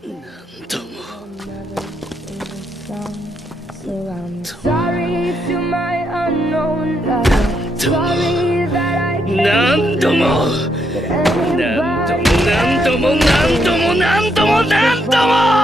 何度も。何度も。何度も。何度も。何度も。何度も。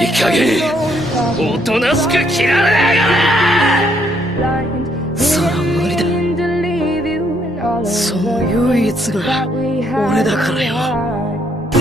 いい加減おとなしく切られやがれそれ無理だそん唯一が俺だからよ.こ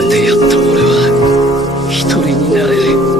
れでやっと俺は一人になれる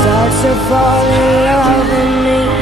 starts to fall in love.